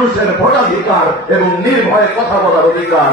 মানুষের ভোটাধিকার এবং নির্ভয়ে কথা বলার অধিকার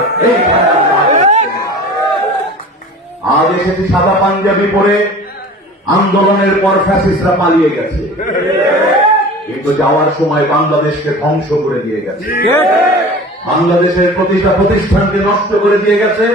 আমরা আজ এসেছি সাদা পাঞ্জাবি পরে আন্দোলনের পর ফ্যাসিস্টরা পালিয়ে গেছে। কিন্তু যাওয়ার সময় বাংলাদেশকে ধ্বংস করে দিয়ে গেছে। বাংলাদেশের প্রতিটা প্রতিষ্ঠানকে নষ্ট করে দিয়ে গেছে।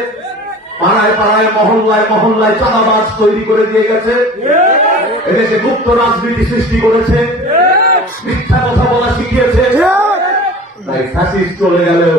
পাড়ায় পাড়ায়, মহল্লায় মহল্লায় চাঁদাবাজ তৈরি করে দিয়ে গেছে। এদেশে গুপ্ত রাজনীতি সৃষ্টি করেছে। মিথ্যা কথা তাই ফ্যাসিস্ট চলে গেলেও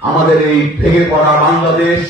আমাদের এই ভেঙে পড়া বাংলাদেশ,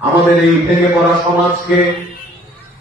আমাদের এই ভেঙে পড়া সমাজকে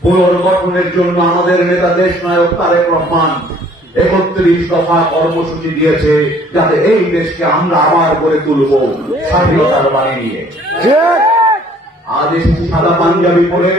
পুনর্গঠনের জন্য আমাদের নেতা দেশ নায়ক তারেক রহমান একত্রিশ দফা কর্মসূচি দিয়েছে যাতে এই দেশকে আমরা আবার করে তুলব স্বাধীনতার বাণী নিয়ে। আজ এসেছি সাদা পাঞ্জাবি পরে,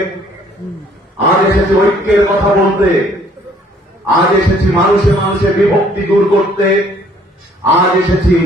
আজ এসেছি ঐক্যের কথা বলতে, আজ এসেছি মানুষে মানুষে বিভক্তি দূর করতে আজ এসেছি।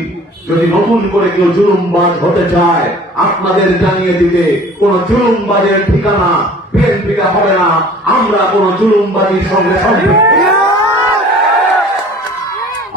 যদি নতুন করে কেউ জুলুমবাজ হতে চায়, আপনাদের জানিয়ে দিতে কোন জুলুমবাজের ঠিকানা বিএনপিটা হবে না। আমরা কোন জুলুমবাজির সঙ্গে সম্পৃক্ত।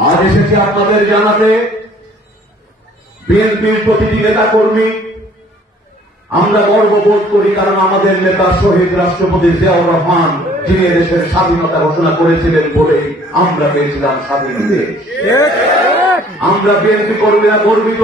আজ এসেছি আপনাদের জানাতে। বিএনপির প্রতিটি নেতা কর্মী আমরা গর্ববোধ করি কারণ আমাদের নেতা শহীদ রাষ্ট্রপতি জিয়াউর রহমান, যিনি দেশের স্বাধীনতা ঘোষণা করেছিলেন বলেই আমরা পেয়েছিলাম স্বাধীন দেশ। আমরা বিএনপি কর্মীরা গর্বিত,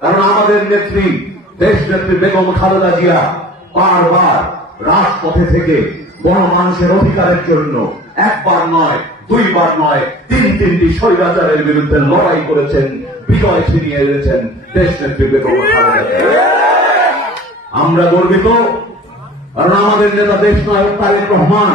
কারণ আমাদের নেত্রী দেশ নেত্রী বেগম খালেদা জিয়া বারবার রাজপথে থেকে গণমানুষের অধিকারের জন্য একবার নয়, দুইবার নয়, তিন তিনটি স্বৈরাচারের বিরুদ্ধে লড়াই করেছেন, বিজয় ছিনিয়ে এনেছেন দেশ নেত্রী বেগম আমরা গর্বিত, কারণ আমাদের নেতা দেশ নায়ক তারেক রহমান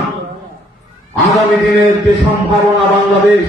আগামী দিনের যে সম্ভাবনা বাংলাদেশ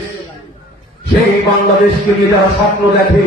সেই বাংলাদেশকে নিয়ে যারা স্বপ্ন দেখে,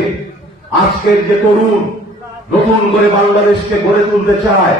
আজকের যে তরুণ নতুন করে বাংলাদেশকে গড়ে তুলতে চায়,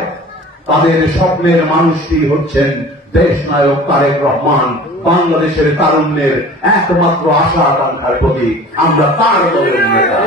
তাদের স্বপ্নের মানুষটি হচ্ছেন দেশ নায়ক তারেক রহমান, বাংলাদেশের তারুণ্যের একমাত্র আশা আকাঙ্ক্ষার প্রতি আমরা তার দলের নেতা।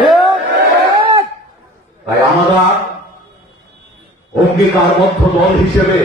তাই আমরা অঙ্গীকারবদ্ধ দল হিসেবে